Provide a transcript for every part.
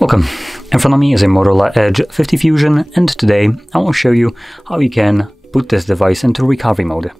Welcome, in front of me is a Motorola Edge 50 Fusion and today I will show you how you can put this device into recovery mode.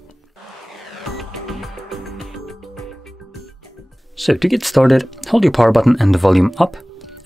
So to get started, hold your power button and the volume up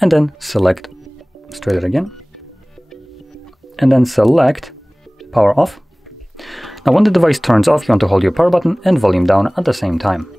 and then select, straight it again, and then select power off. Now when the device turns off you want to hold your power button and volume down at the same time.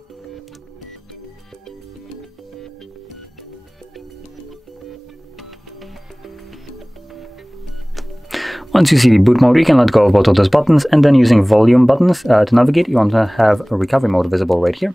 Once you see the boot mode, you can let go of both of those buttons and then using volume buttons uh, to navigate, you want to have a recovery mode visible right here,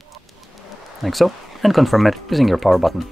like so, and confirm it using your power button.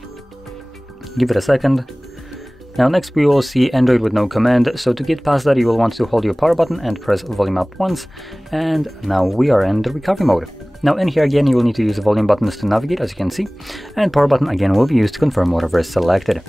Give it a second. Now next we will see Android with no command, so to get past that you will want to hold your power button and press volume up once, and now we are in the recovery mode. Now in here again you will need to use the volume buttons to navigate as you can see, and power button again will be used to confirm whatever is selected.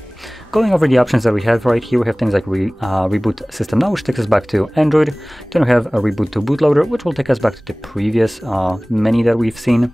Going over the options that we have right here, we have things like re, uh, Reboot System Now, which takes us back to Android. Then we have a Reboot to Bootloader, which will take us back to the previous uh, menu that we've seen.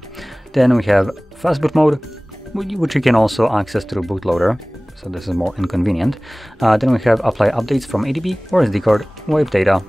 Then we have Fastboot Mode, which you can also access through Bootloader, so this is more inconvenient. Uh, then we have Apply Updates from ADB or SD card, Wipe Data,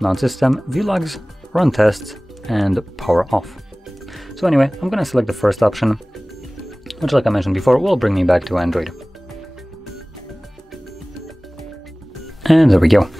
Non-System, View Logs, Run Tests, and Power Off. So anyway, I'm gonna select the first option, which like I mentioned before, will bring me back to Android. And there we go.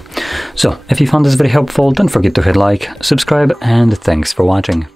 So, if you found this very helpful, don't forget to hit like, subscribe, and thanks for watching.